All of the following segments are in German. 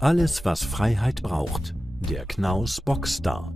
Alles, was Freiheit braucht. Der Knaus Boxstar.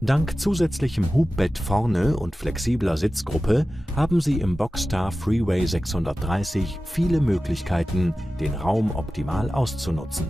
Dank zusätzlichem Hubbett vorne und flexibler Sitzgruppe haben Sie im Boxstar Freeway 630 viele Möglichkeiten, den Raum optimal auszunutzen.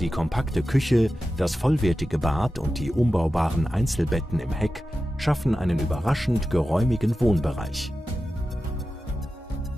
Die kompakte Küche, das vollwertige Bad und die umbaubaren Einzelbetten im Heck schaffen einen überraschend geräumigen Wohnbereich.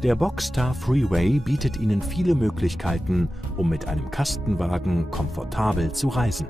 Der Boxstar Freeway bietet Ihnen viele Möglichkeiten, um mit einem Kastenwagen komfortabel zu reisen.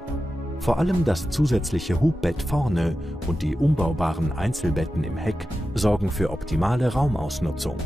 Vor allem das zusätzliche Hubbett vorne und die umbaubaren Einzelbetten im Heck sorgen für optimale Raumausnutzung.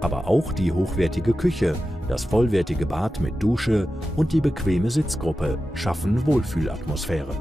Aber auch die hochwertige Küche, das vollwertige Bad mit Dusche und die bequeme Sitzgruppe schaffen Wohlfühlatmosphäre.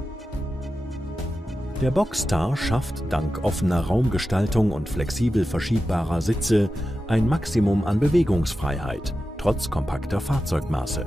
Der Boxstar schafft dank offener Raumgestaltung und flexibel verschiebbarer Sitze ein Maximum an Bewegungsfreiheit, trotz kompakter Fahrzeugmaße.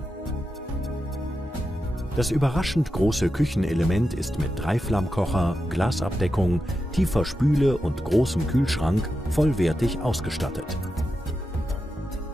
Das überraschend große Küchenelement ist mit Dreiflammkocher, Glasabdeckung, tiefer Spüle und großem Kühlschrank vollwertig ausgestattet.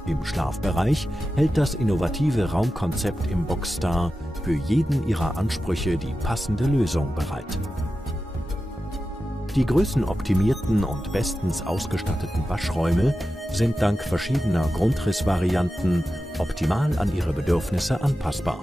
Im Schlafbereich hält das innovative Raumkonzept im Boxstar für jeden Ihrer Ansprüche die passende Lösung bereit. Die größenoptimierten und bestens ausgestatteten Waschräume sind dank verschiedener Grundrissvarianten optimal an Ihre Bedürfnisse anpassbar.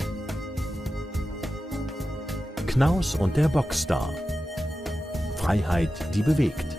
Knaus und der Boxstar. Freiheit, die bewegt.